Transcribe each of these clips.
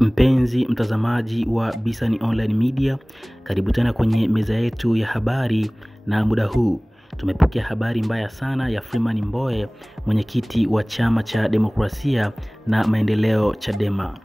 Mpenzi mtazamaji wa Bisani Online Media, karibu tena kwenye meza yetu ya habari, na muda huu tumepokea habari mbaya sana ya Freeman Mbowe, mwenyekiti wa chama cha demokrasia na maendeleo Chadema.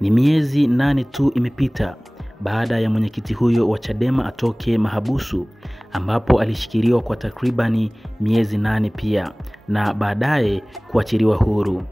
Ni miezi nane tu imepita baada ya mwenyekiti huyo wa Chadema atoke mahabusu ambapo alishikiliwa kwa takribani miezi nane pia na baadaye kuachiliwa huru.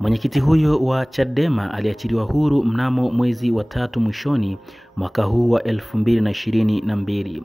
Mwenyekiti huyo wa Chadema aliachiliwa huru mnamo mwezi wa tatu mwishoni mwaka huu wa 2022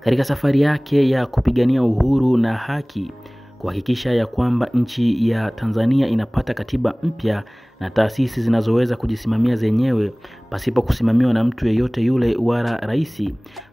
katika safari yake ya kupigania uhuru na haki, kuhakikisha ya kwamba nchi ya Tanzania inapata katiba mpya na taasisi zinazoweza kujisimamia zenyewe pasipo kusimamiwa na mtu yeyote yule wala rais.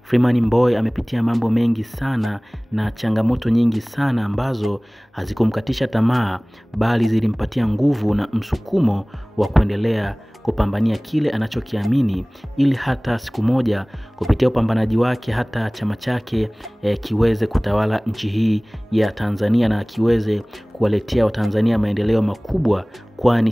Freeman Mbowe amepitia mambo mengi sana na changamoto nyingi sana ambazo hazikumkatisha tamaa bali zilimpatia nguvu na msukumo wa kuendelea kupambania kile anachokiamini ili hata siku moja kupitia upambanaji wake hata chama chake eh, kiweze kutawala nchi hii ya Tanzania na kiweze kuwaletea Watanzania maendeleo makubwa, kwani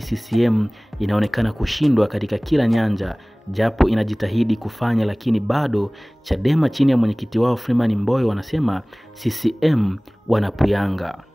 CCM inaonekana kushindwa katika kila nyanja, japo inajitahidi kufanya, lakini bado Chadema chini ya mwenyekiti wao Freeman Mbowe wanasema CCM wanapuyanga.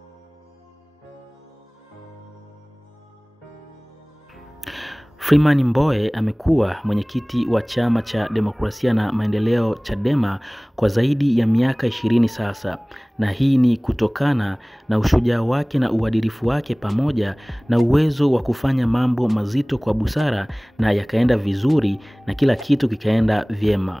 Freeman Mbowe amekuwa mwenyekiti wa chama cha demokrasia na maendeleo Chadema kwa zaidi ya miaka ishirini sasa, na hii ni kutokana na ushujaa wake na uadilifu wake pamoja na uwezo wa kufanya mambo mazito kwa busara na yakaenda vizuri na kila kitu kikaenda vyema.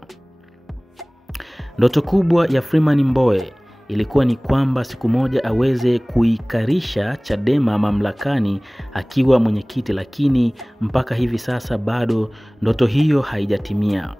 Ndoto kubwa ya Freeman Mbowe ilikuwa ni kwamba siku moja aweze kuikarisha Chadema mamlakani akiwa mwenyekiti, lakini mpaka hivi sasa bado ndoto hiyo haijatimia.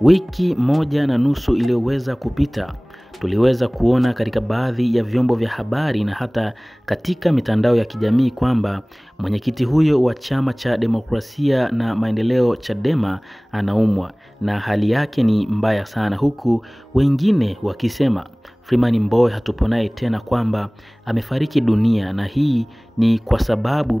Wiki moja na nusu iliyoweza kupita tuliweza kuona katika baadhi ya vyombo vya habari na hata katika mitandao ya kijamii kwamba mwenyekiti huyo wa chama cha demokrasia na maendeleo Chadema anaumwa na hali yake ni mbaya sana, huku wengine wakisema Freeman Mbowe hatupo naye tena, kwamba amefariki dunia, na hii ni kwa sababu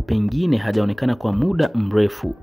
pengine hajaonekana kwa muda mrefu.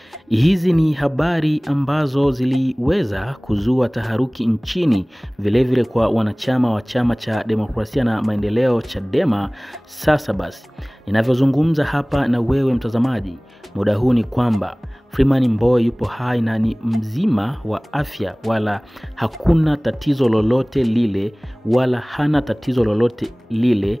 Hizi ni habari ambazo ziliweza kuzua taharuki nchini, vilevile vile kwa wanachama wa chama cha demokrasia na maendeleo Chadema. Sasa basi, ninavyozungumza hapa na wewe mtazamaji, muda huu ni kwamba Freeman Mbowe yupo hai na ni mzima wa afya, wala hakuna tatizo lolote lile, wala hana tatizo lolote lile,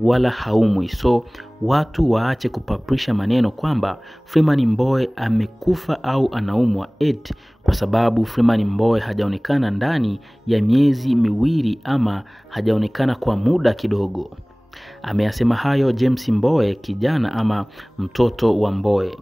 wala haumwi. So watu waache kupaprisha maneno kwamba Freeman Mbowe amekufa au anaumwa eti kwa sababu Freeman Mbowe hajaonekana ndani ya miezi miwili ama hajaonekana kwa muda kidogo. Ameyasema hayo James Mbowe, kijana ama mtoto wa Mbowe.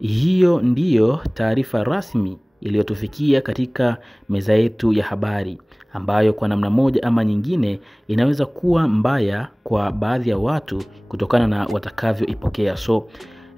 Hiyo ndiyo taarifa rasmi iliyotufikia katika meza yetu ya habari, ambayo kwa namna moja ama nyingine inaweza kuwa mbaya kwa baadhi ya watu kutokana na watakavyoipokea. So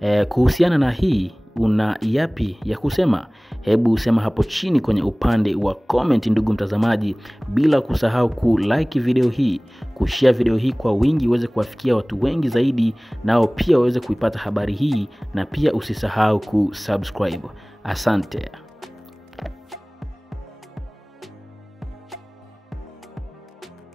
eh, kuhusiana na hii una yapi ya kusema? Hebu sema hapo chini kwenye upande wa comment, ndugu mtazamaji, bila kusahau ku like video hii, kushare video hii kwa wingi uweze kuwafikia watu wengi zaidi, nao pia waweze kuipata habari hii, na pia usisahau kusubscribe. Asante.